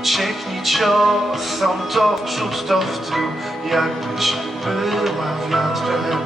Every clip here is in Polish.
Ucieknij cios, są to w przód, to w tył Jakbyś była wiatrem.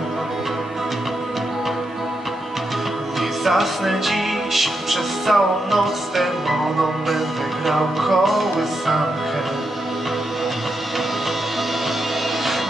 Nie zasnę dziś przez całą noc demoną Będę grał kołysankę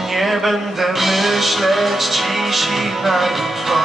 Nie będę myśleć dziś i na jutro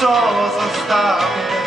To zostawię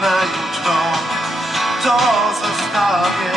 dziś i na jutro To zostawię.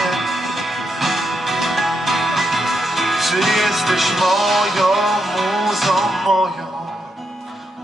Czy jesteś moją muzą, moją,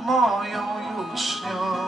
moją jucznią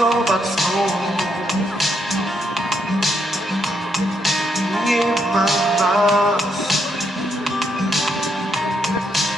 Zobacz znów Nie ma nas.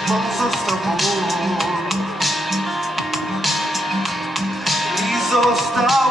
Pozostał ból I został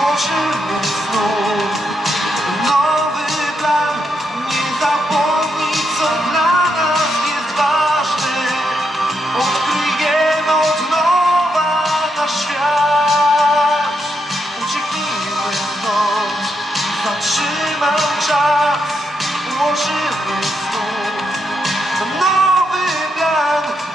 soldier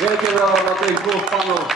Wielkie brawa dla tych dwóch panów.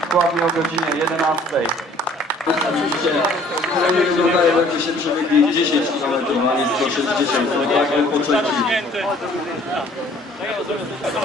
Dokładnie o godzinie 11. Oczywiście trening dodaje będzie się przebiegli 10 km, a nie 160, tak jak wypoczęci.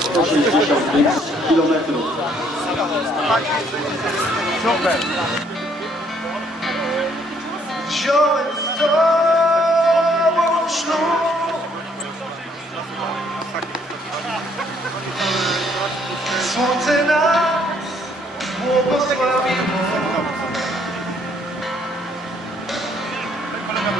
160 km. Wziąłem z tobą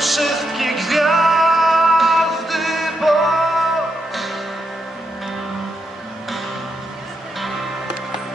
Wszystkie gwiazdy bo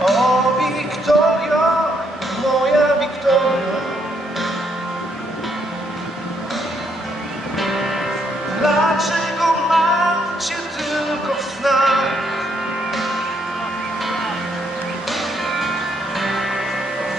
O Wiktorio, moja Wiktorio Dlaczego mam cię tylko w snach?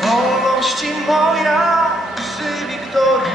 Wolności moja, ty Wiktorio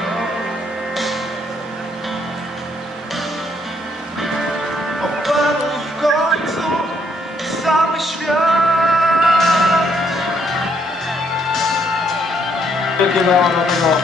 Wielkie brawa dla tego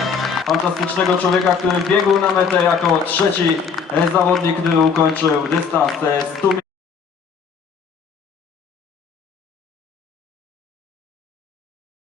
fantastycznego człowieka, który biegł na metę jako trzeci zawodnik, który ukończył dystans 100 metrów.